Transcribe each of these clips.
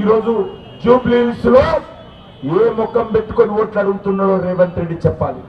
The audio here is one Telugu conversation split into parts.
ఈరోజు జూబ్లీహిల్స్లో ఏ ముఖం పెట్టుకొని ఓట్లు అడుగుతున్నాడో రేవంత్ రెడ్డి చెప్పాలి.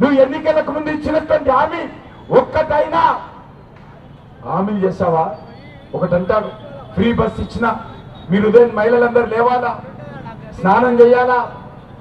నువ్వు ఎన్నికలకు ముందు ఇచ్చినటువంటి హామీ ఒక్కటైనా హామీలు చేసావా ఒకటంటాడు ఫ్రీ బస్ ఇచ్చిన మీరు ఉదయం మహిళలందరూ లేవాలా? స్నానం చేయాలా?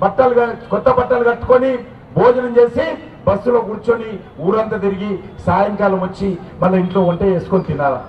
బట్టలు కొత్త బట్టలు కట్టుకొని భోజనం చేసి బస్సులో కూర్చొని ఊరంతా తిరిగి సాయంకాలం వచ్చి మళ్ళీ ఇంట్లో వంట చేసుకొని తినాలా?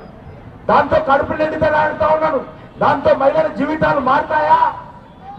దాంతో కడుపు నిండితే ఆడుతా ఉన్నాను. దాంతో మహిళల జీవితాలు మారుతాయా?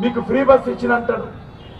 నీకు ఫ్రీ బస్ ఇచ్చిన అంటాడు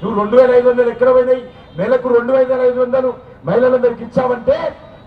నువ్వు రెండు వేల ఐదు వందలు ఎక్కడ పోయినాయి? నెలకు రెండు వేల ఐదు వందలు మహిళలందరికి ఇచ్చావంటే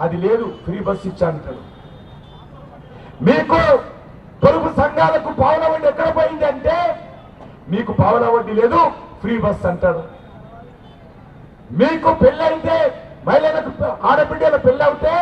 అది లేదు ఫ్రీ బస్ ఇచ్చానంటాడు మీకు పొరుగు సంఘాలకు పావుల వడ్డీ ఎక్కడ పోయింది అంటే మీకు పావుల వడ్డీ లేదు ఫ్రీ బస్ అంటాడు. మీకు పెళ్ళైతే మహిళలకు ఆడబిడ్డల పెళ్ళవుతే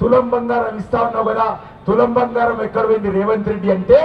తులం బంగారం ఇస్తా ఉన్నావు కదా తులం బంగారం ఎక్కడ పోయింది రేవంత్ రెడ్డి అంటే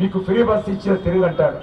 మీకు ఫ్రీ బస్ ఇచ్చిన తిరిగి అంటాడు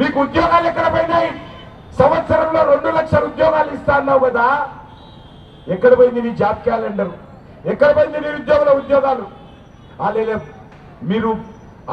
మీకు ఉద్యోగాలు ఎక్కడ పోయినాయి? సంవత్సరంలో రెండు లక్షల ఉద్యోగాలు ఇస్తా అన్నావు కదా. ఎక్కడ పోయింది నీ జాబ్ క్యాలెండర్? ఎక్కడ పోయింది నిరుద్యోగుల ఉద్యోగాలు అలాగే మీరు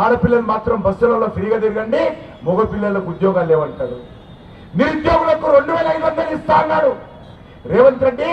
ఆడపిల్లలు మాత్రం బస్సులలో ఫ్రీగా తిరగండి మగపిల్లలకు ఉద్యోగాలు లేవంటాడు. నిరుద్యోగులకు రెండు వేల ఐదు వందలు ఇస్తా అన్నాడు. రేవంత్ రెడ్డి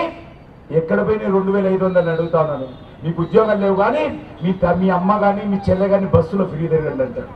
ఎక్కడ పోయిన రెండు వేల ఐదు వందలు అడుగుతా ఉన్నాను? మీకు ఉద్యోగాలు లేవు కానీ మీ త- మీ అమ్మ కానీ మీ చెల్లె కానీ బస్సులో ఫ్రీ తిరగండి అంటారు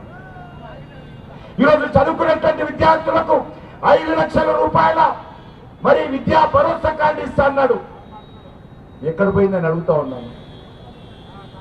ఈరోజు చదువుకున్నటువంటి విద్యార్థులకు ఐదు లక్షల రూపాయల మరి విద్యా భరోసా కార్డు ఇస్తా అన్నాడు. ఎక్కడ పోయిందని అడుగుతా ఉన్నాను.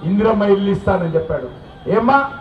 ఇందిరమ్మ ఇల్లు ఇస్తానని చెప్పాడు. ఏమ్మా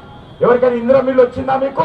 ఎవరికైనా ఇందిరమ్మ ఇల్లు వచ్చిందా మీకు?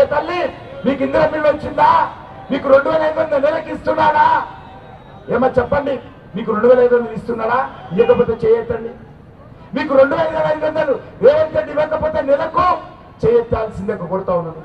ఏ తల్లి మీకు ఇందిరమ్మ ఇల్లు వచ్చిందా? మీకు రెండు వేల ఐదు వందల నెలకి ఇస్తున్నాడా? ఏమ్మా చెప్పండి. మీకు రెండు వేల ఐదు వందలు ఇస్తున్నాడా ఇవ్వకపోతే చేయొద్దండి. మీకు రెండు వేల ఐదు వందలు రేవంత్ రెడ్డి ఇవ్వకపోతే నెలకు చేయెత్తాల్సిందే కొడతా ఉన్నాను.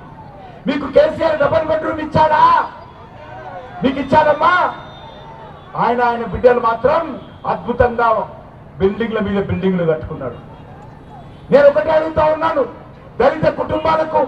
మీకు కేసీఆర్ డబల్ బెడ్రూమ్ ఇచ్చాడా? మీకు ఇచ్చాడమ్మా. ఆయన ఆయన బిడ్డలు మాత్రం అద్భుతంగా బిల్డింగ్ల మీద బిల్డింగ్లు కట్టుకున్నాడు. నేను ఒకటే అడుగుతా ఉన్నాను. దళిత కుటుంబాలకు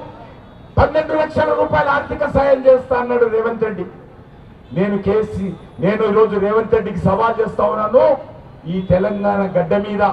పన్నెండు లక్షల రూపాయల ఆర్థిక సాయం చేస్తా అన్నాడు రేవంత్ రెడ్డి. నేను కేసీ నేను ఈరోజు రేవంత్ రెడ్డికి సవాల్ చేస్తా ఉన్నాను. ఈ తెలంగాణ గడ్డ మీద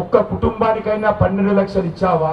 ఒక్క కుటుంబానికైనా పన్నెండు లక్షలు ఇచ్చావా?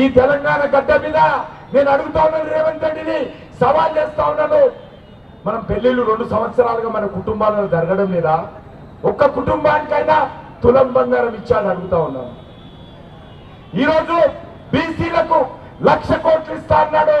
ఈ తెలంగాణ గడ్డ మీద నేను అడుగుతా ఉన్నాను రేవంత్ రెడ్డిని సవాల్ చేస్తా ఉన్నాను. మనం పెళ్ళిళ్ళు రెండు సంవత్సరాలుగా మన కుటుంబాలను జరగడం లేదా? ఒక్క కుటుంబానికైనా తులం బంగారం ఇచ్చాలని అడుగుతా ఉన్నాను. ఈరోజు బీసీలకు లక్ష కోట్లు ఇస్తా అన్నాడు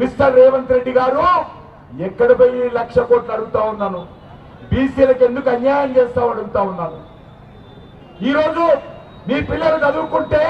మిస్టర్ రేవంత్ రెడ్డి గారు. ఎక్కడ పోయి లక్ష కోట్లు అడుగుతా ఉన్నాను? బీసీలకు ఎందుకు అన్యాయం చేస్తావు అడుగుతా ఉన్నాను? ఈరోజు మీ పిల్లలు చదువుకుంటే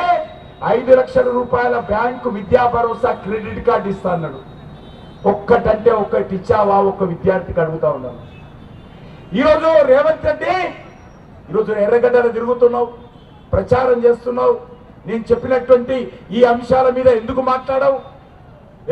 ఐదు లక్షల రూపాయల బ్యాంకు విద్యా భరోసా క్రెడిట్ కార్డు ఇస్తా అన్నాడు. ఒక్కటంటే ఒక్కటి ఇచ్చావా? ఒక్క విద్యార్థికి అడుగుతా ఉన్నాను. ఈరోజు రేవంత్ రెడ్డి ఈరోజు ఎర్రగడ్డలు తిరుగుతున్నావు ప్రచారం చేస్తున్నావు. నేను చెప్పినటువంటి ఈ అంశాల మీద ఎందుకు మాట్లాడవు?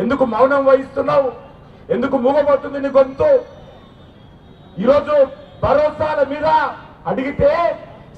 ఎందుకు మౌనం వహిస్తున్నావు? ఎందుకు మూగబోతుంది నీ గొంతు? ఈరోజు భరోసాల మీద అడిగితే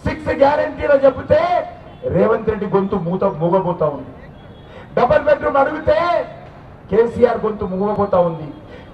సిక్స్ గ్యారంటీలో చెబితే రేవంత్ రెడ్డి గొంతు మూత మూగబోతా ఉంది. డబల్ బెడ్రూమ్ అడిగితే కేసీఆర్ గొంతు మూగబోతా ఉంది.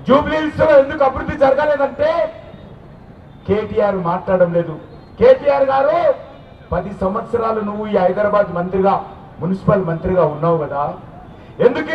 జూబ్లీహిల్స్లో ఎందుకు అభివృద్ధి జరగలేదంటే కేటీఆర్ మాట్లాడడం లేదు. కేటీఆర్ గారు పది సంవత్సరాలు నువ్వు ఈ హైదరాబాద్ మంత్రిగా మున్సిపల్ మంత్రిగా ఉన్నావు కదా. ఎందుకు